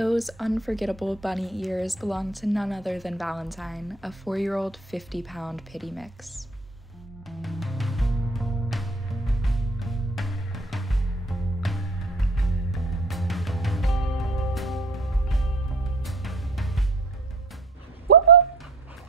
Those unforgettable bunny ears belong to none other than Valentine, a four year old 50 pound pitty mix.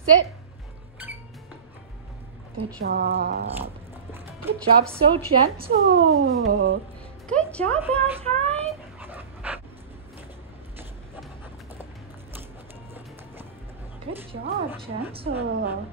Sit. Good job. Good job, so gentle. Good job, Valentine. Good job, gentle.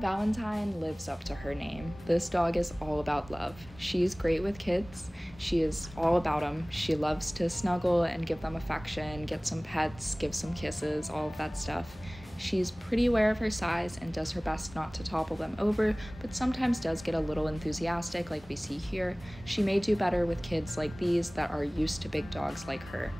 Valentine lives up to her name. This dog is all about love. She's great with kids. She is all about them. She loves to snuggle and give them affection, get some pets, give some kisses, all of that stuff. She's pretty aware of her size and does her best not to topple them over, but sometimes does get a little enthusiastic, like we see here. She may do better with kids like these that are used to big dogs like her.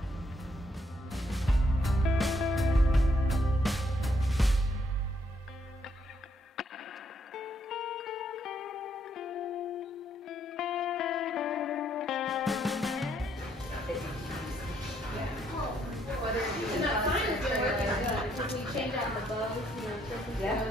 Yeah.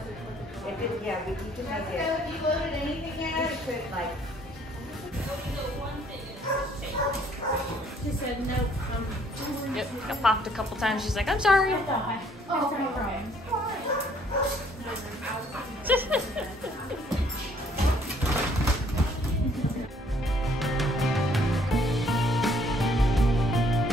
If it, yeah, but you can make it. Have you loaded anything yet? You could like, She said no. Um, Yep, got popped a couple times. She's like, I'm sorry. oh, no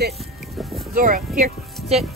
sit. Zora, here, sit.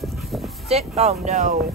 Sit. Oh no.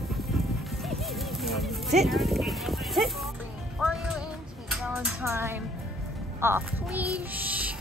Sit. Sit. Oreo in to meet Valentine off leash.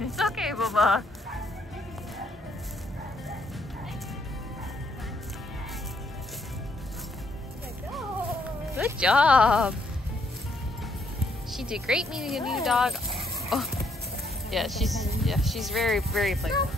It's okay, Bubba. Good job. She did great meeting a new dog. Oh, yeah, she's yeah, she's very very playful.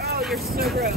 Oh, you're so gross.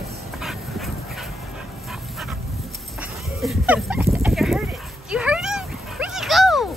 You heard it? Where'd he go?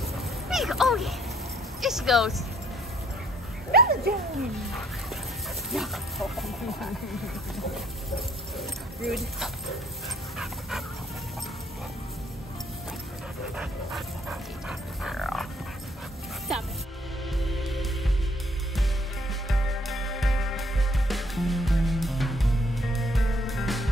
Where'd he go? Oh yeah, there she goes. Rude.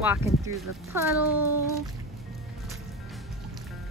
Walking through the puddle.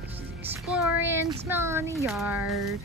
She's exploring, smelling the yard.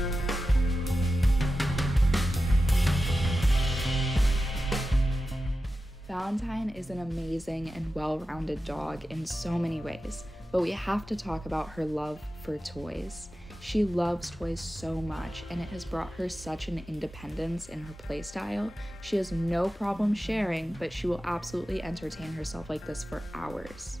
Valentine is an amazing and well rounded dog in so many ways, but we have to talk about her love for toys. She loves toys so much, and it has brought her such an independence in her playstyle. She has no problem sharing, but she will absolutely entertain herself like this for hours.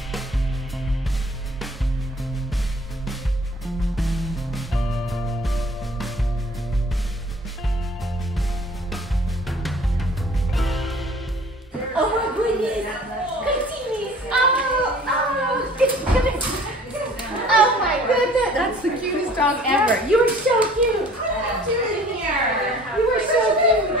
Dog ever. You are so cute. What are you doing here? You were so cute.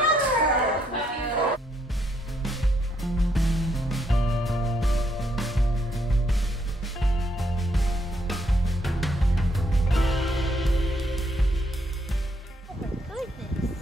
Oh my goodness.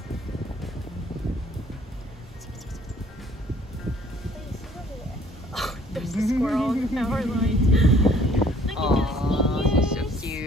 Please, look at it. Oh, there's a squirrel in the power lines.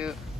cute.